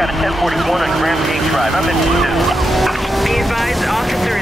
got a 1041 on Grand Peak Drive. I'm in pursuit. Be advised, officer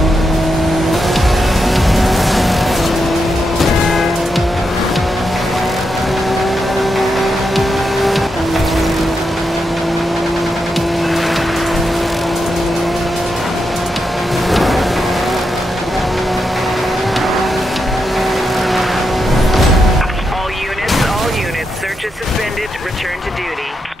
Search is suspended. Return to duty.